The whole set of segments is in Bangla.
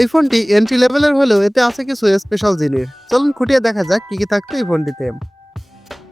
এই ফোনটি এন্ট্রি লেভেলের হলেও এতে আছে কিছু স্পেশাল জিনিস। চলুন খুঁটিয়ে দেখা যাক কি কি থাকতো এই ফোনটিতে।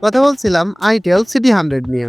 কথা বলছিলাম আইটেল সিটি হান্ড্রেড নিয়ে।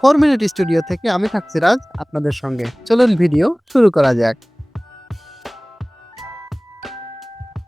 ফোর মিনিট স্টুডিও থেকে আমি থাকছি রাজ আপনাদের সঙ্গে। চলুন ভিডিও শুরু করা যাক।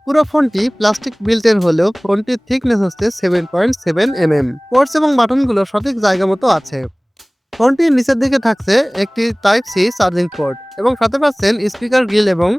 পুরো ফোনটি প্লাস্টিক বিল্টের হলেও ফোনটির থিকনেস হচ্ছে seven point seven M M ports এবং বাটনগুলো সঠিক জায়গা মতো আছে। ফোনটির নিচের দিকে থাকছে একটি টাইপ সি চার্জিং পোর্ট এবং সাথে পাচ্ছেন স্পিকার গ্রিল এবং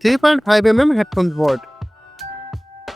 three point five M M headphone port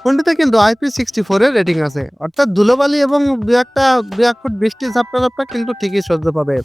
ফোনটিতে কিন্তু আইপি সিক্সটি ফোরের রেটিং আছে। অর্থাৎ ধুলোবালি এবং দু একটা, দু এক ফুট বৃষ্টি ঝাপটা ঝাপটা কিন্তু ঠিকই সহ্য পাবে।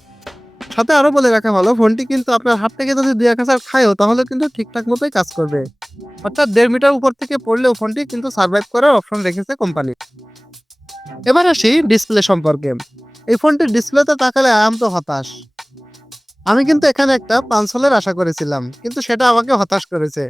সাথে আরও বলে রাখা ভালো, ফোনটি কিন্তু আপনার হাত থেকে যদি দু এক হাজার খায়ও, তাহলে কিন্তু ঠিকঠাক মতোই কাজ করবে। অর্থাৎ দেড় মিটার উপর থেকে পড়লেও ফোনটি কিন্তু সার্ভাইভ করার অপশন রেখেছে কোম্পানি এবার আসি ডিসপ্লে সম্পর্কে। এই ফোনটির ডিসপ্লেতে তাকালে আম তো হতাশ। আমি কিন্তু এখানে একটা পাঁচশোলের আশা করেছিলাম, কিন্তু সেটা আমাকে হতাশ করেছে।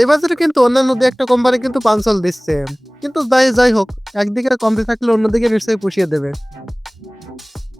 এই বাজারে কিন্তু অন্যান্য দু একটা কোম্পানি কিন্তু পাঁচশোল দিচ্ছে। কিন্তু যাই যাই হোক, একদিকে কমতি থাকলে অন্যদিকে নিশ্চয়ই পুষিয়ে দেবে।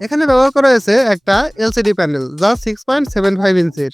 এখানে ব্যবহার করা হয়েছে একটা এলসিডি প্যানেল যা সিক্স পয়েন্ট সেভেন ফাইভ ইঞ্চির।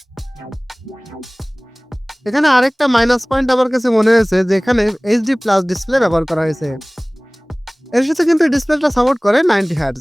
এখানে আরেকটা মাইনাস পয়েন্ট আমার কাছে মনে হয়েছে যে এখানে এইচডি প্লাস ডিসপ্লে ব্যবহার করা হয়েছে। এর সাথে কিন্তু ডিসপ্লেটা সাপোর্ট করে নাইনটি হার্জ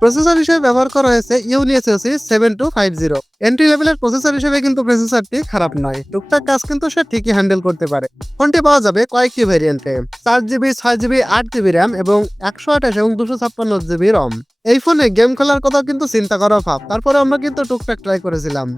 প্রসেসর হিসেবে ব্যবহার করা হয়েছে Unisoc seven two five zero entry লেভেলের প্রসেসর হিসেবে কিন্তু প্রসেসরটি খারাপ নয়। টুকটাক কাজ কিন্তু সে ঠিকই হ্যান্ডেল করতে পারে। ফোনটি পাওয়া যাবে কয়েকটি ভেরিয়েন্টে চার জিবি ছয় জিবি আট জিবি র্যাম এবং একশো আঠাশ এবং দুশো ছাপ্পান্ন জিবি রম এই ফোনে গেম খেলার কথা কিন্তু চিন্তা করা ভাব তারপরে আমরা কিন্তু টুকটাক ট্রাই করেছিলাম।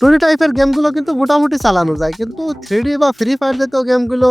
টুরি টাইপের গেমগুলো কিন্তু মোটামুটি চালানো যায়। কিন্তু থ্রি বা ফ্রি ফায়ার জাতীয় গেমগুলো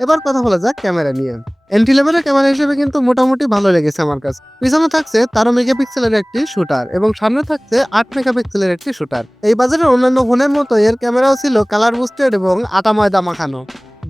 এবার কথা বলা যাক ক্যামেরা নিয়ে। এন্ট্রি লেভেলের ক্যামেরা হিসেবে কিন্তু মোটামুটি ভালো লেগেছে আমার কাছে। পিছনে থাকছে তেরো মেগাপিক্সেলের একটি শুটার এবং সামনে থাকছে আট মেগাপিক্সেলের একটি শুটার এই বাজারের অন্যান্য ফোনের মতো এর ক্যামেরাও ছিল কালার বুস্টেড এবং আটা ময়দা মাখানো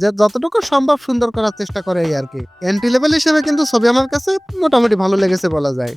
যে যতটুকু সম্ভব সুন্দর করার চেষ্টা করে এই আর কি। এন্ট্রি লেভেল হিসেবে কিন্তু ছবি আমার কাছে মোটামুটি ভালো লেগেছে বলা যায়।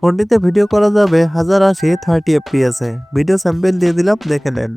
ফোনটিতে ভিডিও করা যাবে হাজার আশি থার্টি এফপিএস এ। ভিডিও স্যাম্পেল দিয়ে দিলাম দেখে নেন।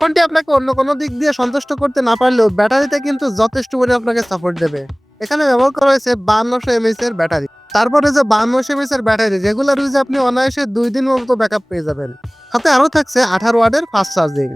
ফোনটি আপনাকে অন্য কোনো দিক দিয়ে সন্তুষ্ট করতে না পারলেও ব্যাটারিতে কিন্তু যথেষ্ট পরিমাণে আপনাকে সাপোর্ট দেবে। এখানে ব্যবহার করা হয়েছে বান্নশো এমএস এর ব্যাটারি। তারপরে যে বান্নশো এমএস এর ব্যাটারি রেগুলার ইউজে আপনি অনায়াসে দুই দিন মতো ব্যাকআপ পেয়ে যাবেন। সাথে আরও থাকছে আঠারো ওয়ার্ডের ফাস্ট চার্জিং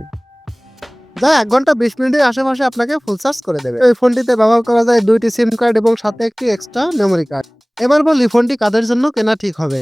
যা এক ঘণ্টা বিশ মিনিটের আশেপাশে আপনাকে ফুল চার্জ করে দেবে। এই ফোনটিতে ব্যবহার করা যায় দুইটি সিম কার্ড এবং সাথে একটি এক্সট্রা মেমোরি কার্ড এবার বলি, ফোনটি কাদের জন্য কেনা ঠিক হবে?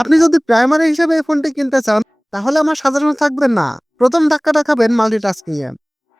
আপনি যদি প্রাইমারি হিসেবে এই ফোনটি কিনতে চান, তাহলে আমার সাধারণ থাকবে না। প্রথম ধাক্কাটা খাবেন মাল্টিটাস্কিং এ।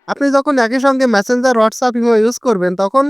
আপনি যখন একই সঙ্গে মেসেঞ্জার হোয়াটসঅ্যাপ ইমো ইউজ করবেন, তখন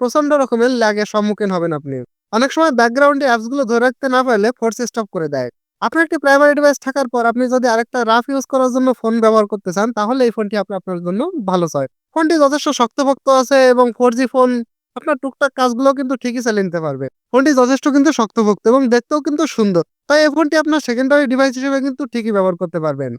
প্রচণ্ড রকমের ল্যাগের সম্মুখীন হবেন আপনি। অনেক সময় ব্যাকগ্রাউন্ডে অ্যাপসগুলো ধরে রাখতে না পারলে ফোর্স স্টপ করে দেয়। আপনার একটি প্রাইমারি ডিভাইস থাকার পর আপনি যদি আরেকটা রাফ ইউজ করার জন্য ফোন ব্যবহার করতে চান, তাহলে এই ফোনটি আপনি আপনার জন্য ভালো হয়। ফোনটি যথেষ্ট শক্তপোক্ত আছে এবং ফোর জি ফোন আপনার টুকটাক কাজগুলো কিন্তু ঠিকই চালিয়ে নিতে পারবে। ফোনটি যথেষ্ট কিন্তু শক্তপোক্ত এবং দেখতেও কিন্তু সুন্দর। তাই এই ফোনটি আপনার সেকেন্ডারি ডিভাইস হিসেবে কিন্তু ঠিকই ব্যবহার করতে পারবেন।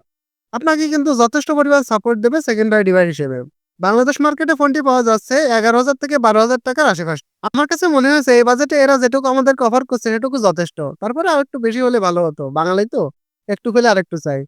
আপনাকে কিন্তু যথেষ্ট পরিমাণ সাপোর্ট দেবে সেকেন্ডারি ডিভাইস হিসেবে। বাংলাদেশ মার্কেটে ফোনটি পাওয়া যাচ্ছে এগারো হাজার থেকে বারো হাজার টাকার আশেপাশে। আমার কাছে মনে হয়েছে এই বাজেটে এরা যেটুকু আমাদেরকে অফার করছে সেটুকু যথেষ্ট। তারপরে আর একটু বেশি হলে ভালো হতো। বাঙালি তো, একটু হলে আরেকটু চাই।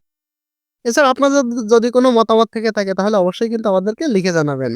এছাড়া আপনাদের যদি কোনো মতামত থেকে থাকে তাহলে অবশ্যই কিন্তু আমাদেরকে লিখে জানাবেন।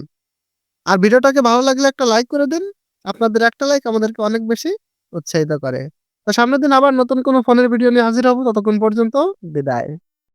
আর ভিডিওটাকে ভালো লাগলে একটা লাইক করে দিন। আপনাদের একটা লাইক আমাদেরকে অনেক বেশি উৎসাহিত করে। তো সামনের দিন আবার নতুন কোনো ফোনের ভিডিও নিয়ে হাজির হব। ততক্ষণ পর্যন্ত বিদায়।